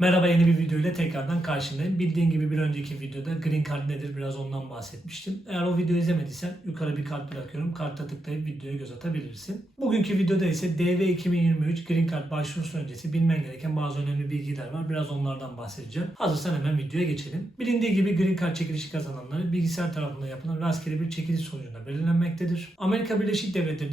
Merhaba yeni bir video ile tekrardan karşındayım. Bildiğin gibi bir önceki videoda Green Card nedir biraz ondan bahsetmiştim. Eğer o videoyu izlemediysen yukarı bir kart bırakıyorum. Karta tıklayıp videoya göz atabilirsin. Bugünkü videoda ise DV 2023 Green Card başvurusu öncesi bilmen gereken bazı önemli bilgiler var. Biraz onlardan bahsedeceğim. Hazırsan hemen videoya geçelim. Bilindiği gibi Green Card çekilişi kazananları bilgisayar tarafından yapılan rastgele bir çekiliş sonucunda belirlenmektedir. Amerika Birleşik Devletleri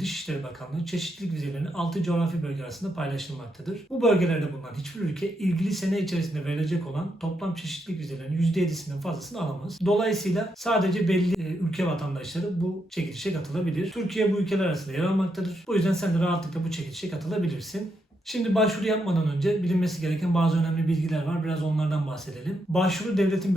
Dışişleri Bakanlığı çeşitlilik vizelerini 6 coğrafi bölge arasında paylaşılmaktadır. Bu bölgelerde bulunan hiçbir ülke ilgili sene içerisinde verilecek olan toplam çeşitlilik vizelerinin %7'sinden fazlasını alamaz. Dolayısıyla sadece belli e, ülke vatandaşları bu çekilişe katılabilir. Türkiye bu ülkeler arasında yer almaktadır. Bu yüzden sen de rahatlıkla bu çekilişe katılabilirsin. Şimdi başvuru yapmadan önce bilinmesi gereken bazı önemli bilgiler var. Biraz onlardan bahsedelim. Başvuru devletin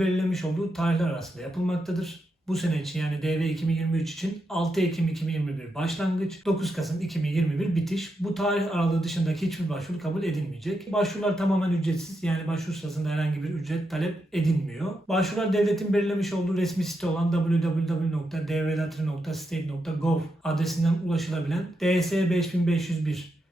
belirlemiş olduğu tarihler arasında yapılmaktadır. Bu sene için yani DV 2023 için 6 Ekim 2021 başlangıç, 9 Kasım 2021 bitiş. Bu tarih aralığı dışındaki hiçbir başvuru kabul edilmeyecek. Başvurular tamamen ücretsiz yani başvuru sırasında herhangi bir ücret talep edilmiyor. Başvurular devletin belirlemiş olduğu resmi site olan www.dvlatri.state.gov adresinden ulaşılabilen DS 5501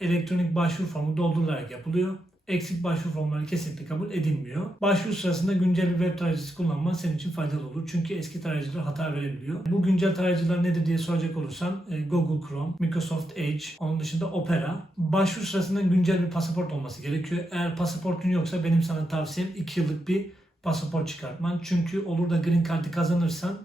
elektronik başvuru formu doldurularak yapılıyor. Eksik başvuru formları kesinlikle kabul edilmiyor. Başvuru sırasında güncel bir web tarayıcısı kullanman senin için faydalı olur. Çünkü eski tarayıcılar hata verebiliyor. Bu güncel tarayıcılar nedir diye soracak olursan e, Google Chrome, Microsoft Edge, onun dışında Opera. Başvuru sırasında güncel bir pasaport olması gerekiyor. Eğer pasaportun yoksa benim sana tavsiyem 2 yıllık bir pasaport çıkartman. Çünkü olur da Green Card'ı kazanırsan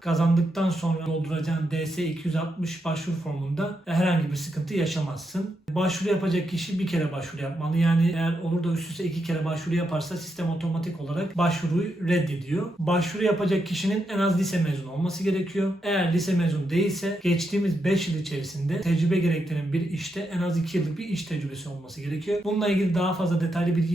kazandıktan sonra dolduracağın DS 260 başvuru formunda herhangi bir sıkıntı yaşamazsın. Başvuru yapacak kişi bir kere başvuru yapmalı. Yani eğer olur da üst üste iki kere başvuru yaparsa sistem otomatik olarak başvuruyu reddediyor. Başvuru yapacak kişinin en az lise mezunu olması gerekiyor. Eğer lise mezun değilse geçtiğimiz 5 yıl içerisinde tecrübe gerektiren bir işte en az 2 yıllık bir iş tecrübesi olması gerekiyor. Bununla ilgili daha fazla detaylı bilgi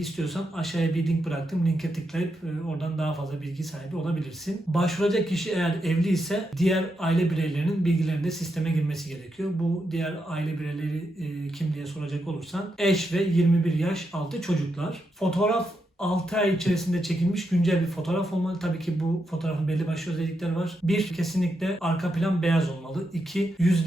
istiyorsan aşağıya bir link bıraktım. Linke tıklayıp e, oradan daha fazla bilgi sahibi olabilirsin. Başvuracak kişi eğer evli ise diğer aile bireylerinin bilgilerinin de sisteme girmesi gerekiyor. Bu diğer aile bireyleri e, kim diye soracak olursan eş ve 21 yaş altı çocuklar. Fotoğraf 6 ay içerisinde çekilmiş güncel bir fotoğraf olmalı. Tabii ki bu fotoğrafın belli başlı özellikleri var. Bir, kesinlikle arka plan beyaz olmalı. İki, yüz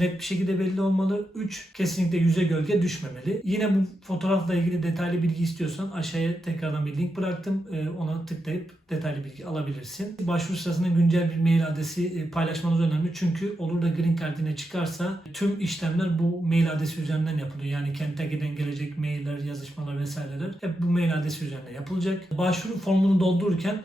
net bir şekilde belli olmalı. Üç, kesinlikle yüze gölge düşmemeli. Yine bu fotoğrafla ilgili detaylı bilgi istiyorsan aşağıya tekrardan bir link bıraktım. Ee, Ona tıklayıp detaylı bilgi alabilirsin. Başvuru sırasında güncel bir mail adresi e, paylaşmanız önemli. Çünkü olur da Green Card yine çıkarsa tüm işlemler bu mail adresi üzerinden yapılıyor. Yani Kentucky'den gelecek mailler, yazışmalar vesaireler hep bu mail adresi üzerinden yapılacak. Başvuru formunu doldururken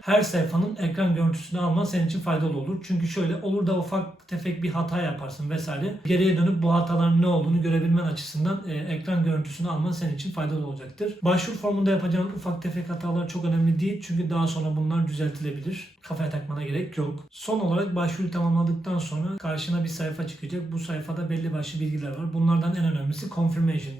her sayfanın ekran görüntüsünü alman senin için faydalı olur. Çünkü şöyle olur da ufak tefek bir hata yaparsın vesaire. Geriye dönüp bu hataların ne olduğunu görebilmen açısından e, ekran görüntüsünü alman senin için faydalı olacaktır. Başvuru formunda yapacağın ufak tefek hatalar çok önemli değil. Çünkü daha sonra bunlar düzeltilebilir. Kafaya takmana gerek yok. Son olarak başvuru tamamladıktan sonra karşına bir sayfa çıkacak. Bu sayfada belli başlı bilgiler var. Bunlardan en önemlisi confirmation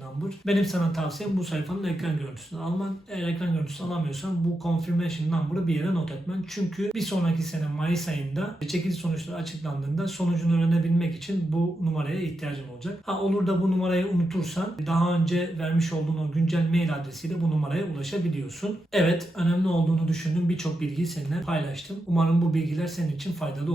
number. Benim sana tavsiyem bu sayfanın ekran görüntüsünü alman. Eğer ekran görüntüsü alamıyorsan bu confirmation number'ı bir yere not etmen. Çünkü bir sonraki sene Mayıs ayında çekiliş sonuçları açıklandığında sonucunu öğrenebilmek için bu numaraya ihtiyacın olacak. Ha olur da bu numarayı unutursan daha önce vermiş olduğun o güncel mail adresiyle bu numaraya ulaşabiliyorsun. Evet önemli olduğunu düşündüğüm birçok bilgiyi seninle paylaştım. Umarım bu bilgiler senin için faydalı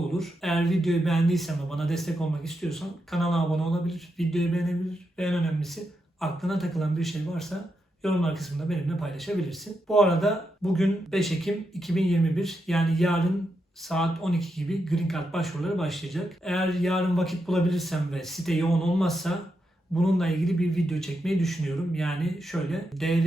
olur. Eğer videoyu beğendiysen ve bana destek olmak istiyorsan kanala abone olabilir, videoyu beğenebilir ve en önemlisi aklına takılan bir şey varsa yorumlar kısmında benimle paylaşabilirsin. Bu arada bugün 5 Ekim 2021 yani yarın saat 12 gibi Green Card başvuruları başlayacak. Eğer yarın vakit bulabilirsem ve site yoğun olmazsa bununla ilgili bir video çekmeyi düşünüyorum. Yani şöyle DV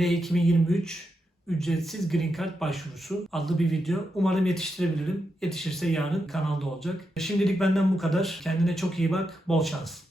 2023 ücretsiz Green Card başvurusu adlı bir video. Umarım yetiştirebilirim. Yetişirse yarın kanalda olacak. Şimdilik benden bu kadar. Kendine çok iyi bak. Bol şans.